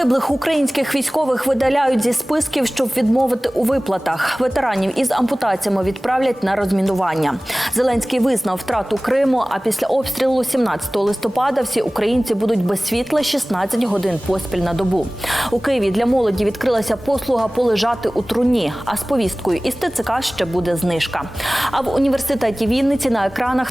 Загиблих українських військових видаляють зі списків, щоб відмовити у виплатах. Ветеранів із ампутаціями відправлять на розмінування. Зеленський визнав втрату Криму. А після обстрілу 17 листопада всі українці будуть без світла 16 годин поспіль на добу. У Києві для молоді відкрилася послуга полежати у труні. А з повісткою із ТЦК ще буде знижка. А в університеті Вінниці на екранах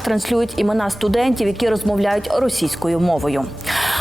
транслюють імена студентів, які розмовляють російською мовою.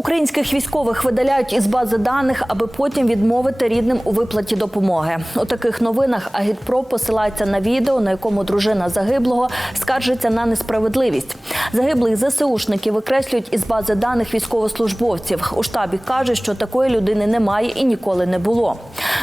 Українських військових видаляють із бази даних, аби потім відмовити рідним у виплаті допомоги. У таких новинах Агітпро посилається на відео, на якому дружина загиблого скаржиться на несправедливість. Загиблих ЗСУшники викреслюють із бази даних військовослужбовців. У штабі кажуть, що такої людини немає і ніколи не було.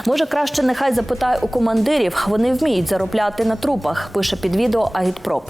Може, краще нехай запитає у командирів. Вони вміють заробляти на трупах. Пише під відео Агітпроп.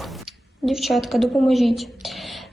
Дівчатка, допоможіть.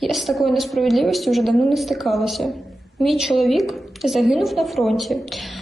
Я з такою несправедливістю вже давно не стикалася. Мій чоловік загинув на фронті,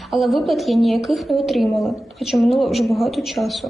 але виплат я ніяких не отримала, хоча минуло вже багато часу.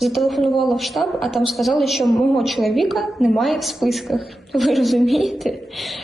Зателефонувала в штаб, а там сказали, що мого чоловіка немає в списках. Ви розумієте?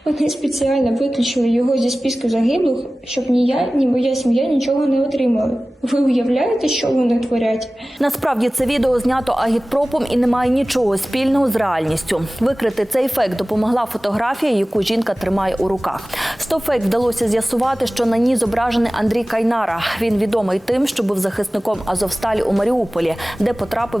Вони спеціально виключили його зі списків загиблих, щоб ні я, ні моя сім'я нічого не отримали. Ви уявляєте, що вони творять? Насправді це відео знято агітпропом і не має нічого спільного з реальністю. Викрити цей фейк допомогла фотографія, яку жінка тримає у руках. Того фейк вдалося з'ясувати, що на ній зображений Андрій Кайнара. Він відомий тим, що був захисником Азовсталі у Маріуполі, де потрапив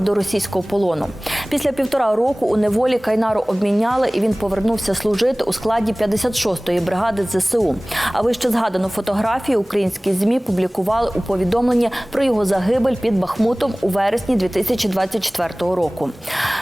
до російського полону. Після півтора року у неволі Кайнару обміняли, і він повернувся служити у складі 56-ї бригади ЗСУ. А вище згадану фотографію українські змі публікували у повідомленні про його загибель під Бахмутом у вересні 2024 року.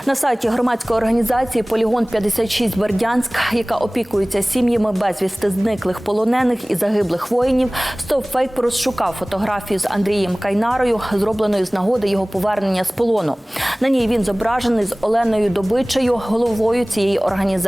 На сайті громадської організації Полігон 56 Бердянськ, яка опікується сім'ями безвісти зниклих полонених і загиблих воїнів, Стопфейк розшукав фотографію з Андрієм Кайнарою, зробленою з нагоди його повернення з полону. На ній він зображений з Оленою Добичею, головою цієї організації.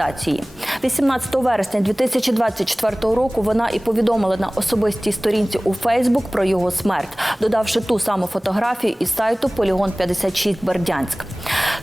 18 вересня 2024 року вона і повідомила на особистій сторінці у Фейсбук про його смерть, додавши ту саму фотографію із сайту Полігон 56 Бердянськ.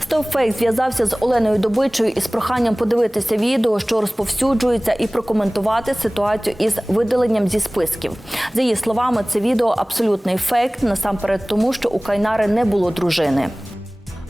Стовфейк зв'язався з Оленою Добичею із проханням подивитися відео, що розповсюджується, і прокоментувати ситуацію із видаленням зі списків. За її словами, це відео абсолютний фейк, насамперед тому, що у Кайнари не було дружини.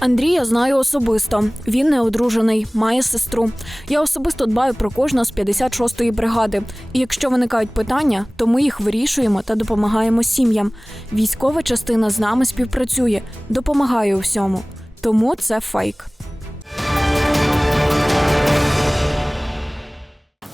Андрія знаю особисто. Він не одружений, має сестру. Я особисто дбаю про кожного з 56-ї бригади. І якщо виникають питання, то ми їх вирішуємо та допомагаємо сім'ям. Військова частина з нами співпрацює, допомагає у всьому. Тому це фейк.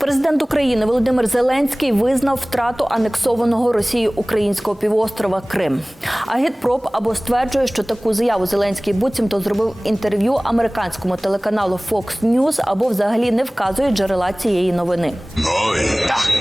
Президент України Володимир Зеленський визнав втрату анексованого Росією українського півострова Крим. Агітпроп або стверджує, що таку заяву Зеленський буцімто зробив інтерв'ю американському телеканалу Fox News, або взагалі не вказує джерела цієї новини. Ной,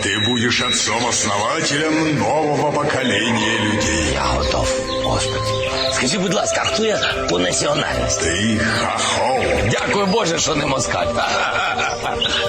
ты будешь отцом-основателем нового поколения людей. Я готов, Господи. Скажи, будь ласка, хто я по національності? Ты хохол. Дякую Боже, що не москаль.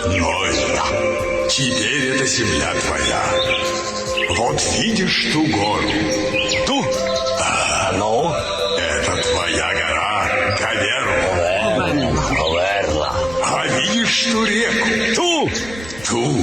Ной, теперь эта земля твоя. Вот видишь ту гору? Ту? Ну, Это твоя гора Каверу. Верла. Верла. А видишь ту реку? Ту? Ту.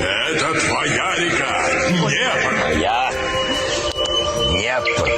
Это твоя река Днепр. Я. Дніпр.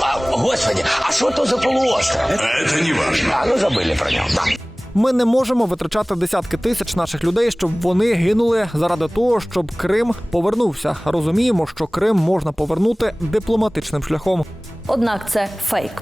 А, Господи, а що то за полуостров? Это не важно. А, ну забили про нього. Да. Ми не можемо витрачати десятки тисяч наших людей, щоб вони гинули заради того, щоб Крим повернувся. Розуміємо, що Крим можна повернути дипломатичним шляхом. Однак це фейк.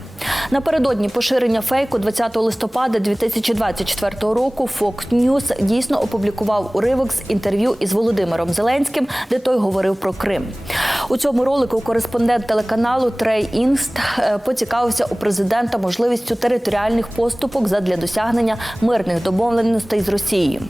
Напередодні поширення фейку 20 листопада 2024 року Fox News дійсно опублікував уривок з інтерв'ю із Володимиром Зеленським, де той говорив про Крим. У цьому ролику кореспондент телеканалу Трей Інст поцікавився у президента можливістю територіальних поступок задля досягнення мирних домовленостей з Росією.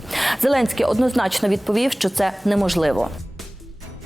Зеленський однозначно відповів, що це неможливо.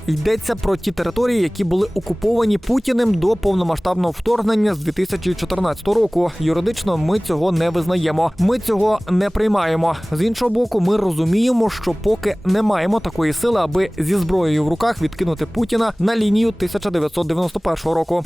Йдеться про ті території, які були окуповані Путіним до повномасштабного вторгнення з 2014 року. Юридично ми цього не визнаємо. Ми цього не приймаємо. З іншого боку, ми розуміємо, що поки не маємо такої сили, аби зі зброєю в руках відкинути Путіна на лінію 1991 року.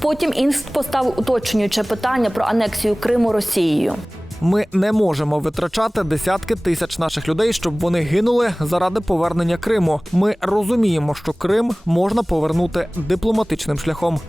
Потім інст поставив уточнююче питання про анексію Криму Росією. Ми не можемо витрачати десятки тисяч наших людей, щоб вони гинули заради повернення Криму. Ми розуміємо, що Крим можна повернути дипломатичним шляхом.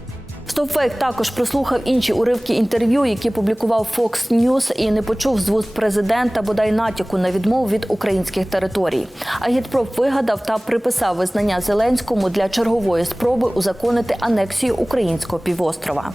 Стовфейк також прослухав інші уривки інтерв'ю, які публікував Fox News і не почув з вуст президента бодай натяку на відмову від українських територій. Агітпроп вигадав та приписав визнання Зеленському для чергової спроби узаконити анексію українського півострова.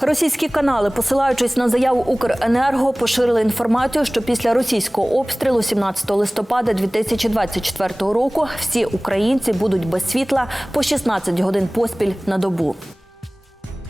Російські канали, посилаючись на заяву Укренерго, поширили інформацію, що після російського обстрілу 17 листопада 2024 року всі українці будуть без світла по 16 годин поспіль на добу.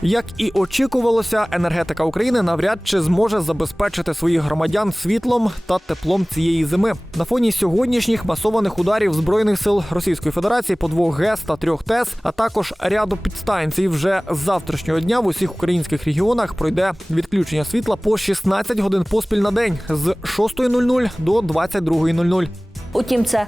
Як і очікувалося, енергетика України навряд чи зможе забезпечити своїх громадян світлом та теплом цієї зими. На фоні сьогоднішніх масованих ударів збройних сил Російської Федерації по двох ГЕС та трьох ТЕС, а також ряду підстанцій, вже з завтрашнього дня в усіх українських регіонах пройде відключення світла по 16 годин поспіль на день з 6.00 до 22.00. Утім, це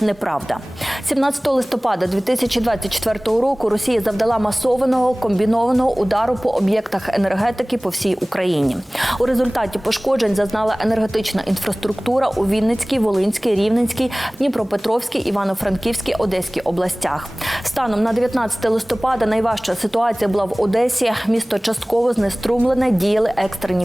неправда. 17 листопада 2024 року Росія завдала масованого комбінованого удару по об'єктах енергетики по всій Україні. У результаті пошкоджень зазнала енергетична інфраструктура у Вінницькій, Волинській, Рівненській, Дніпропетровській, Івано-Франківській, Одеській областях. Станом на 19 листопада найважча ситуація була в Одесі. Місто частково знеструмлене, діяли екстрені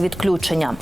відключення.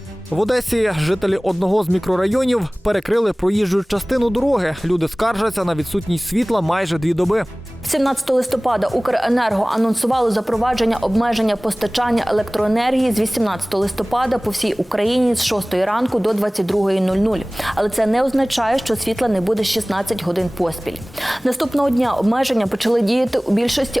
В Одесі жителі одного з мікрорайонів перекрили проїжджу частину дороги. Люди скаржаться на відсутність світла майже дві доби. 17 листопада Укренерго анонсувало запровадження обмеження постачання електроенергії з 18 листопада по всій Україні з 6 ранку до 22.00. Але це не означає, що світла не буде 16 годин поспіль. Наступного дня обмеження почали діяти у більшості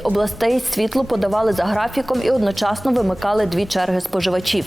областей. Світло подавали за графіком і одночасно вимикали дві черги споживачів.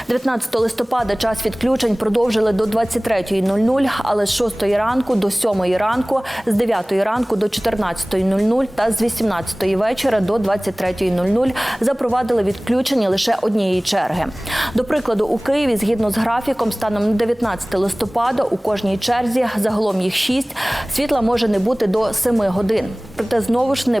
19 листопада час відключень продовжили до 23.00, але з 6 ранку до 7 ранку, з 9 ранку до 14.00 та з 18 вечора до 23.00 запровадили відключення лише однієї черги. До прикладу, у Києві, згідно з графіком, станом на 19 листопада у кожній черзі, загалом їх 6, світла може не бути до 7 годин. Проте знову ж не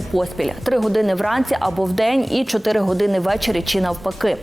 поспіль. 3 години вранці або вдень і 4 години ввечері чи навпаки.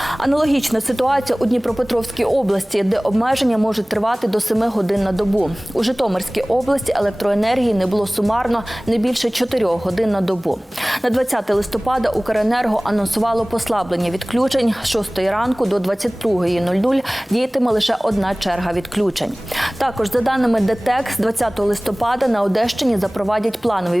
Аналогічна ситуація у Дніпропетровській області, де обмеження можуть тривати до 7 годин на добу. У Житомирській області електроенергії не було сумарно не більше 4 годин на добу. На 20 листопада Укренерго анонсувало послаблення відключень з 6 ранку до 22.00 діятиме лише одна черга відключень. Також за даними ДТЕК, з 20 листопада на Одещині запровадять планові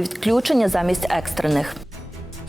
відключення замість екстрених.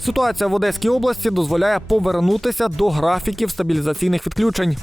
Ситуація в Одеській області дозволяє повернутися до графіків стабілізаційних відключень.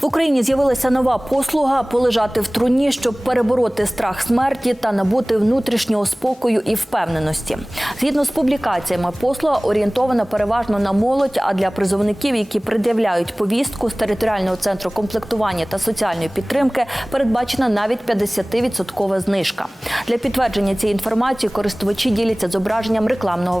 В Україні з'явилася нова послуга полежати в труні, щоб перебороти страх смерті та набути внутрішнього спокою і впевненості. Згідно з публікаціями, послуга орієнтована переважно на молодь, а для призовників, які пред'являють повістку з територіального центру комплектування та соціальної підтримки, передбачена навіть 50% знижка. Для підтвердження цієї інформації користувачі діляться зображенням рекламного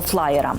флаєра.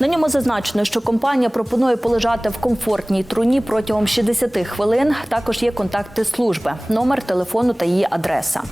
На ньому зазначено, що компанія пропонує полежати в комфортній труні протягом 60 хвилин. Також є контакти служби, номер телефону та її адреса.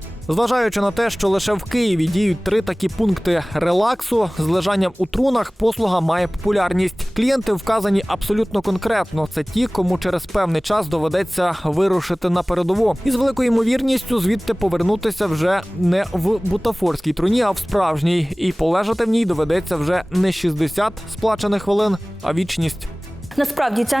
Зважаючи на те, що лише в Києві діють три такі пункти релаксу з лежанням у трунах, послуга має популярність. Клієнти вказані абсолютно конкретно. Це ті, кому через певний час доведеться вирушити на передову, і з великою ймовірністю звідти повернутися вже не в бутафорській труні, а в справжній. І полежати в ній доведеться вже не 60 сплачених хвилин, а вічність. Насправді ця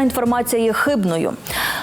інформація є хибною.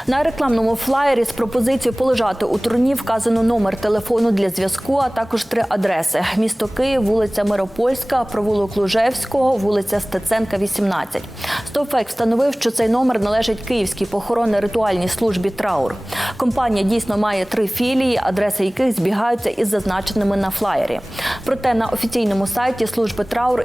На рекламному флаєрі з пропозицією полежати у турні вказано номер телефону для зв'язку, а також три адреси: місто Київ, вулиця Миропольська, провулок Лужевського, вулиця Стеценка, 18. Стовфек встановив, що цей номер належить Київській похоронно-ритуальній службі Траур. Компанія дійсно має три філії, адреси яких збігаються із зазначеними на флаєрі. Проте на офіційному сайті служби Траур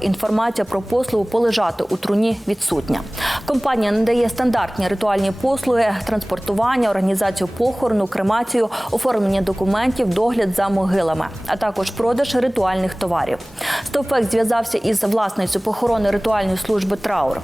інформація про послугу полежати у труні відсутня. Компанія надає стандартні ритуальні послуги, транспортування організацію похорону, кремацію, оформлення документів, догляд за могилами, а також продаж ритуальних товарів. Стовпек зв'язався із власницею похорони ритуальної служби Траур.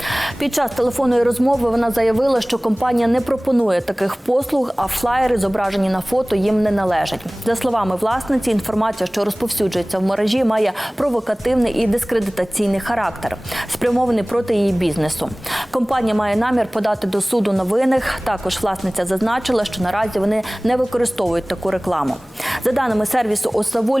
Під час телефонної розмови вона заявила, що компанія не пропонує таких послуг, а флаєри, зображені на фото, їм не належать. За словами власниці, інформація, що розповсюджується в мережі, має провокативний і дискредитаційний характер, спрямований проти її бізнесу. Компанія має намір подати до суду на. Також власниця зазначила, що наразі вони не використовують таку рекламу. За даними сервісу Осавуль,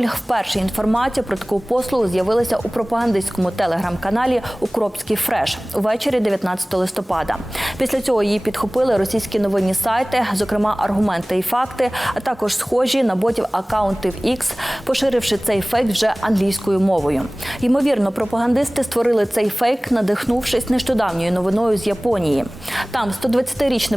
вперше інформація про таку послугу з'явилася у пропагандистському телеграм-каналі Укропський Фреш увечері 19 листопада. Після цього її підхопили російські новинні сайти, зокрема аргументи і факти, а також схожі на ботів акаунтів X, поширивши цей фейк вже англійською мовою. Ймовірно, пропагандисти створили цей фейк, надихнувшись нещодавньою новиною з Японії. Там 120-річне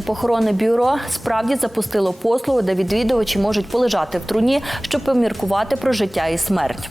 похоронне бюро справді запустило послугу, де відвідувачі можуть полежати в труні, щоб поміркувати про життя і смерть.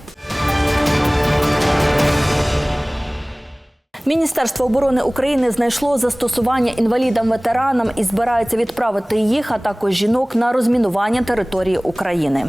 Міністерство оборони України знайшло застосування інвалідам-ветеранам і збирається відправити їх, а також жінок на розмінування території України.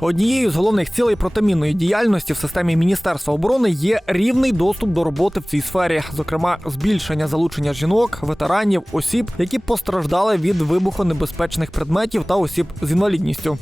Однією з головних цілей протимінної діяльності в системі Міністерства оборони є рівний доступ до роботи в цій сфері, зокрема, збільшення залучення жінок, ветеранів, осіб, які постраждали від вибухонебезпечних предметів та осіб з інвалідністю.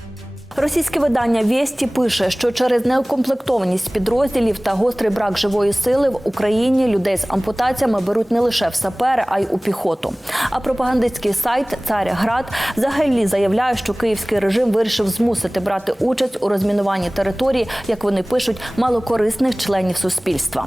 Російське видання Вєсті пише, що через неукомплектованість підрозділів та гострий брак живої сили в Україні людей з ампутаціями беруть не лише в сапери, а й у піхоту. А пропагандистський сайт Царяград взагалі заявляє, що київський режим вирішив змусити брати участь у розмінуванні території, як вони пишуть, малокорисних членів суспільства.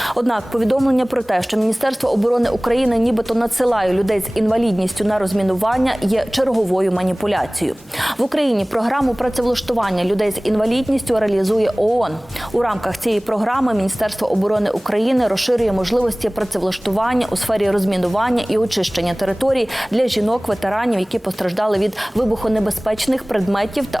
Однак повідомлення про те, що Міністерство оборони України нібито надсилає людей з інвалідністю на розмінування, є черговою маніпуляцією. В Україні програму працевлаштування людей з інвалідністю реалізує ООН. У рамках цієї програми Міністерство оборони України розширює можливості працевлаштування у сфері розмінування і очищення територій для жінок, ветеранів, які постраждали від вибухонебезпечних предметів та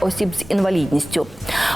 осіб з інвалідністю.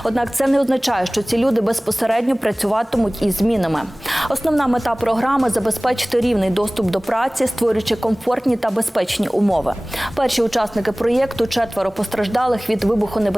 Однак це не означає, що ці люди безпосередньо працюватимуть із змінами. Основна мета програми забезпечити рівний доступ до праці, створюючи комфортні та безпечні умови. Перші учасники проєкту, четверо постраждалих від вибухонебезпечних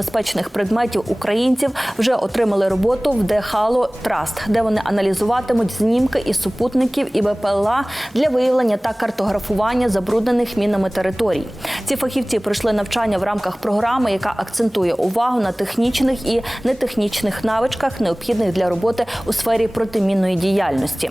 предметів українців, вже отримали роботу в Дехало Траст, де вони аналізуватимуть знімки із супутників і БПЛА для виявлення та картографування забруднених мінами територій. Ці фахівці пройшли навчання в рамках програми, яка акцентує увагу на технічних і нетехнічних навичках, необхідних для роботи у сфері протимінної діяльності.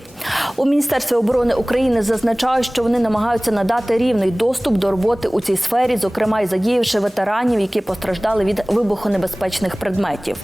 У Міністерстві оборони України зазначають, що вони намагаються надати рівний доступ до роботи у цій сфері, зокрема й задіявши ветеранів, які постраждали від вибухонебезпечних предметів.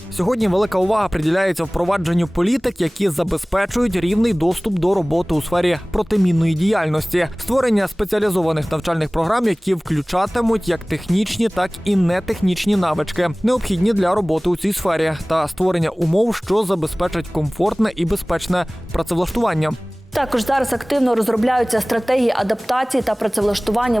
Сьогодні велика увага приділяється впровадженню політик, які забезпечують рівний доступ до роботи у сфері протимінної діяльності, створення спеціалізованих навчальних програм, які включатимуть як технічні, так і нетехнічні навички, необхідні для роботи у цій сфері, та створення умов, що забезпечать комфортне і безпечне працевлаштування. Також зараз активно розробляються стратегії адаптації та працевлаштування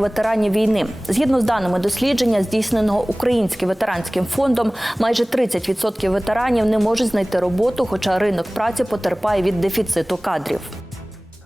ветеранів війни. Згідно з даними дослідження, здійсненого українським ветеранським фондом, майже 30% ветеранів не можуть знайти роботу, хоча ринок праці потерпає від дефіциту кадрів.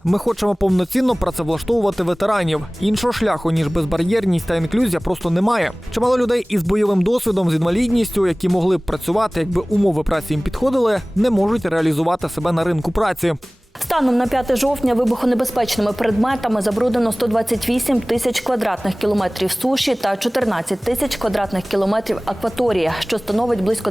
Ми хочемо повноцінно працевлаштовувати ветеранів. Іншого шляху ніж безбар'єрність та інклюзія просто немає. Чимало людей із бойовим досвідом, з інвалідністю, які могли б працювати, якби умови праці їм підходили, не можуть реалізувати себе на ринку праці. Станом на 5 жовтня вибухонебезпечними предметами забруднено 128 тисяч квадратних кілометрів суші та 14 тисяч квадратних кілометрів акваторії, що становить близько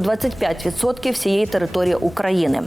25% всієї території України.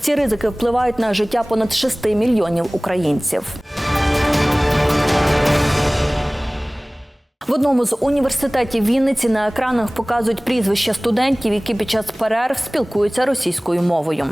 Ці ризики впливають на життя понад 6 мільйонів українців. В одному з університетів Вінниці на екранах показують прізвища студентів, які під час перерв спілкуються російською мовою.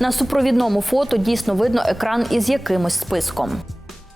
На супровідному фото дійсно видно екран із якимось списком.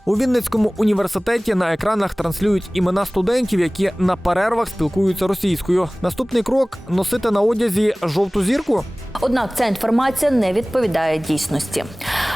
У Вінницькому університеті на екранах транслюють імена студентів, які на перервах спілкуються російською. Наступний крок носити на одязі жовту зірку. Однак ця інформація не відповідає дійсності.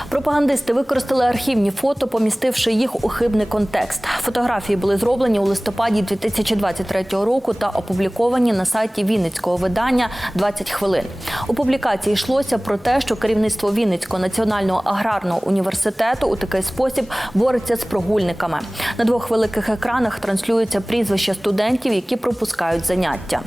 Пропагандисти використали архівні фото, помістивши їх у хибний контекст. Фотографії були зроблені у листопаді 2023 року та опубліковані на сайті Вінницького видання «20 хвилин. У публікації йшлося про те, що керівництво Вінницького національного аграрного університету у такий спосіб бореться з прогульниками. На двох великих екранах транслюються прізвища студентів, які пропускають заняття.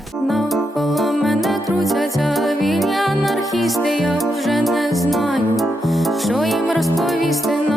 Навколо мене крутяться вільні анархісти, я вже не знаю, що їм розповісти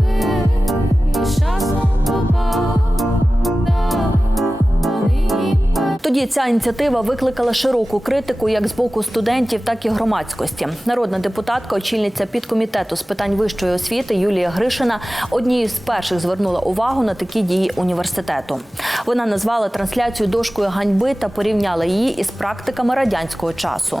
ця ініціатива викликала широку критику як з боку студентів, так і громадськості. Народна депутатка, очільниця підкомітету з питань вищої освіти Юлія Гришина однією з перших звернула увагу на такі дії університету. Вона назвала трансляцію дошкою ганьби та порівняла її із практиками радянського часу.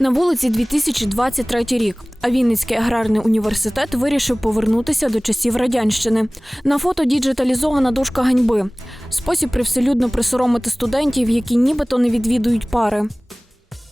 На вулиці 2023 рік. А Вінницький аграрний університет вирішив повернутися до часів радянщини. На фото діджиталізована дошка ганьби. Спосіб привселюдно присоромити студентів, які нібито не відвідують пари.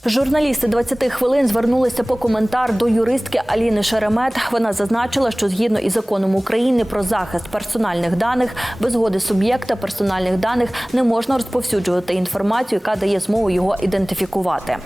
Журналісти 20 хвилин звернулися по коментар до юристки Аліни Шеремет. Вона зазначила, що згідно із законом України про захист персональних даних, без згоди суб'єкта персональних даних не можна розповсюджувати інформацію, яка дає змогу його ідентифікувати.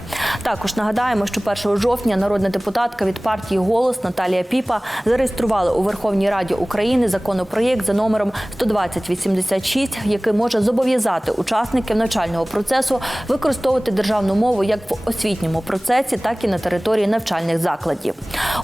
Також нагадаємо, що 1 жовтня народна депутатка від партії Голос Наталія Піпа зареєструвала у Верховній Раді України законопроєкт за номером 12086, який може зобов'язати учасників навчального процесу використовувати державну мову як в освітньому процесі, так і на території навчальних закладів.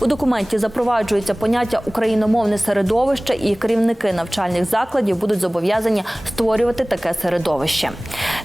У документі запроваджується поняття україномовне середовище, і керівники навчальних закладів будуть зобов'язані створювати таке середовище.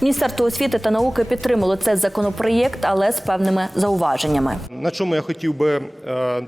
Міністерство освіти та науки підтримало цей законопроєкт, але з певними зауваженнями. На чому я хотів би е,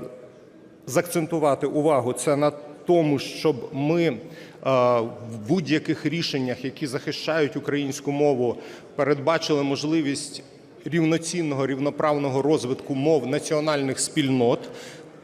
закцентувати увагу, це на тому, щоб ми е, в будь-яких рішеннях, які захищають українську мову, передбачили можливість рівноцінного рівноправного розвитку мов національних спільнот.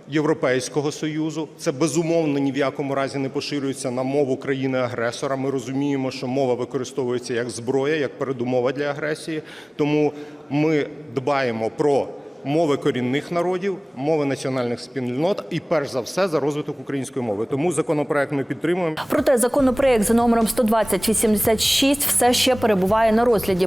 Європейського союзу це безумовно ні в якому разі не поширюється на мову країни-агресора. Ми розуміємо, що мова використовується як зброя, як передумова для агресії. Тому ми дбаємо про мови корінних народів, мови національних спільнот і перш за все за розвиток української мови. Тому законопроект ми підтримуємо. Проте законопроект за номером 12086 все ще перебуває на розгляді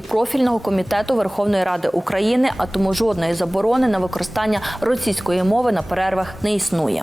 профільного комітету Верховної Ради України, а тому жодної заборони на використання російської мови на перервах не існує.